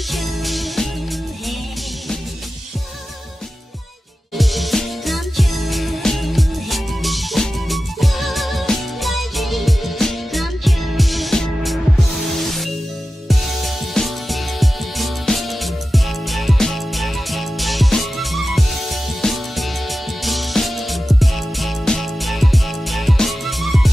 Attention.